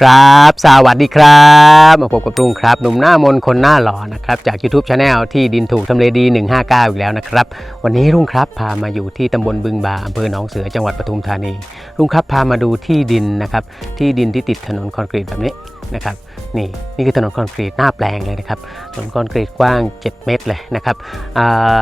ครับ สวัสดีครับ มาพบกับลุงครับ หนุ่มหน้ามนคนหน้าหล่อนะครับ จาก YouTube Channel ที่ดินถูกทำเลดี 159 อีกแล้วนะครับ วันนี้ลุงครับพามาอยู่ที่ตำบลบึงบาอำเภอหนองเสือจังหวัดปทุมธานีลุงครับพามาดูที่ดินนะครับ ที่ดินที่ติดถนนคอนกรีตแบบนี้นะครับนี่นี่คือถนนคอนกรีตหน้าแปลงเลยนะครับถนนคอนกรีตกว้าง 7 เมตรเลยนะครับอ่า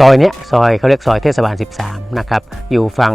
ซอยเนี้ยซอยเขาเรียกซอยเทศบาล 13 นะครับ อยู่ฝั่ง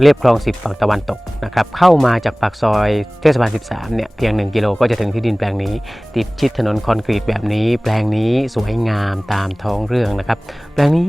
เรียบคลอง 10 ฝั่งตะวันตกนะครับ เข้ามาจากปากซอยเทศบาล 13 เนี่ยเพียง 1 กิโลก็จะถึงที่ดินแปลงนี้ ติดชิดถนนคอนกรีตแบบนี้ แปลงนี้สวยงามตามท้องเรื่องนะครับ แปลงนี้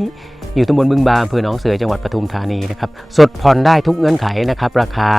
อยู่ตำบลบึงบาอำเภอหนองเสือจังหวัดปทุมธานีนะครับ สดผ่อนได้ทุกเงื่อนไขนะครับ ราคา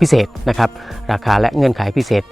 พิเศษนะครับ ราคาและเงื่อนไขพิเศษ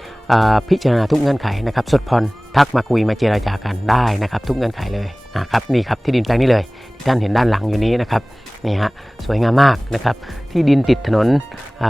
พิจารณาทุกเงื่อนไขนะครับ สดผ่อนทักมาคุยมาเจราจากันได้นะครับ ทุกเงื่อนไขเลย นะครับนี่ครับที่ดินแปลงนี้เลยที่ท่านเห็นด้านหลังอยู่นี้นะครับนี่ฮะสวยงามมากนะครับ ที่ดินติดถนนอ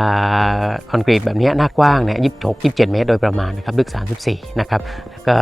คอนกรีตแบบนี้หน้ากว้างเนี่ยยี่สิบหกยี่สิบเจ็ดเมตรโดยประมาณนะครับลึก34นะครับแล้วก็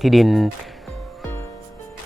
ที่ดิน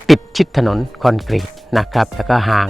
ติดชิดถนนคอนกรีตนะครับแล้วก็ห่าง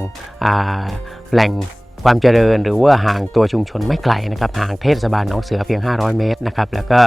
าแหล่งความเจริญหรือว่าห่างตัวชุมชนไม่ไกลนะครับห่างเทศบาลหนองเสือเพียง 500 เมตรนะครับแล้วก็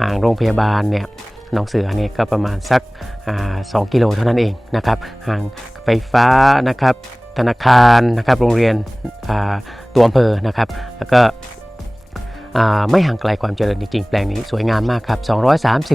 ห่างโรงพยาบาลเนี่ย หนองเสือเนี่ยก็ประมาณสักอ่า2กิโลเท่านั้นเองนะครับห่างไฟฟ้านะครับธนาคารนะครับโรงเรียนตัวอำเภอนะครับ แล้วก็ ไม่ห่างไกลความเจริญจริงๆ แปลงนี้สวยงามมากครับ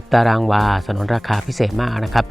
230 ตารางวา สนนราคาพิเศษมากนะครับ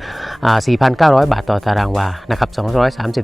อ่า4,900 บาทต่อตารางวา นะครับ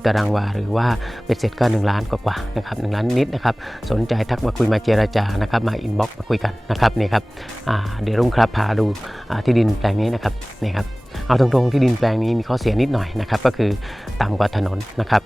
230 ตารางวา หรือว่าเป็นเสร็จก็ 1 ล้านกว่าๆ นะครับ 1 ล้านนิดนะครับ สนใจทักมาคุยมาเจราจา นะครับ มาอินบ็อกซ์มาคุยกันนะครับ นี่ครับเดี๋ยวรุ่งครับพาดูที่ดินแปลงนี้นะครับ นี่ครับเอาตรงๆที่ดินแปลงนี้มีข้อเสียนิดหน่อยนะครับก็คือต่ำกว่าถนนนะครับ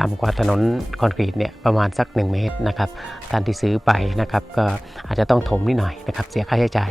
ต่ำกว่าถนนคอนกรีตเนี่ยประมาณสัก 1 เมตรนะครับท่านที่ซื้อไปนะครับก็อาจจะต้องถมนิดหน่อยนะครับเสียค่าใช้จ่าย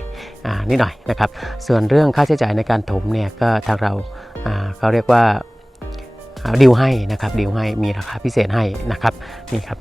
นิดหน่อยนะครับส่วนเรื่องค่าใช้จ่ายในการถมเนี่ยก็ทางเราเขาเรียกว่าอ่าดิวให้นะครับดิวให้มีราคาพิเศษให้นะครับนี่ครับ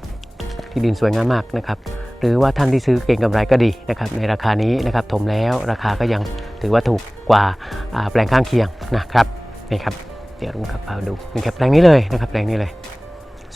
ที่ดินสวยงามมากนะครับ หรือว่าท่านที่ซื้อเก่งกำไรก็ดีนะครับในราคานี้นะครับถมแล้วราคาก็ยังถือว่าถูกกว่าแปลงข้างเคียงนะครับนี่ครับเดี๋ยวลุงขับพาดูนี่ครับแปลงนี้เลยนะครับแปลงนี้เลย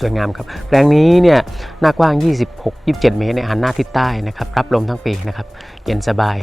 สวยงามครับแปลงนี้เนี่ยหน้ากว้าง 26-27 เมตรเนี่ยหันหน้าทิศใต้นะครับรับลมทั้งปีนะครับเย็นสบาย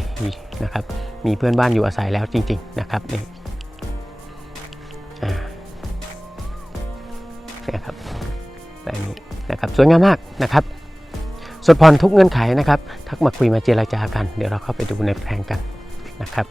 นะครับมีเพื่อนบ้านอยู่อาศัยแล้วจริง ๆ นะครับนี่นี่ครับแบบนี้นะครับสวยงามมากนะครับ สดผ่อนทุกเงื่อนไขนะครับ ทักมาคุยมาเจราจากัน เดี๋ยวเราเข้าไปดูในแปลงกันนะครับ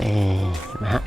นี่นไหมฮะ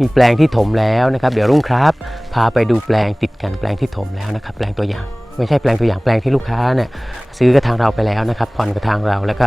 มีแปลงที่ถมแล้วนะครับ เดี๋ยวรุ่งครับ พาไปดูแปลงติดกันแปลงที่ถมแล้วนะครับ แปลงตัวอย่าง ไม่ใช่แปลงตัวอย่างแปลงที่ลูกค้าเนี่ยซื้อกับทางเราไปแล้วนะครับ ผ่อนกับทางเราแล้วก็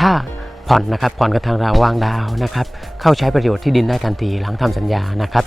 ถ้าผ่อนนะครับผ่อนกับทางเราวางดาวนะครับ เข้าใช้ประโยชน์ที่ดินได้ทันทีหลังทำสัญญานะครับ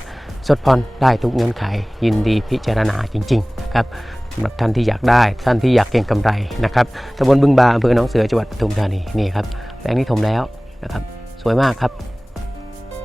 สดผ่อนได้ทุกเงื่อนไขยินดีพิจารณาจริงๆนะครับสำหรับท่านที่อยากได้ท่านที่อยากเก็งกำไรนะครับตำบลบึงบาอำเภอหนองเสือจังหวัดปทุมธานีนี่ครับแปลงนี้ถมแล้วนะครับสวยมากครับ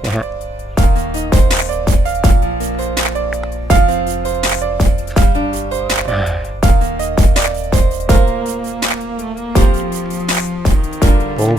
นะฮะ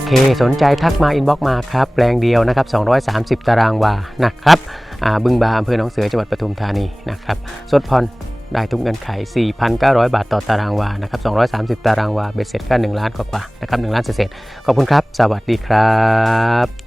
เค สนใจทักมาอินบ็อกมาครับ แปลงเดียวนะครับ 230 ตารางวานะครับอ่าบึงบาอำเภอหนองเสือจังหวัดปทุมธานีนะครับสดผ่อนได้ทุกเงินไข 4,900 บาทต่อตารางวานะครับ230 ตารางวา เบ็ดเสร็จก็1ล้านกว่าๆนะครับ1ล้านเศษขอบคุณครับ สวัสดีครับ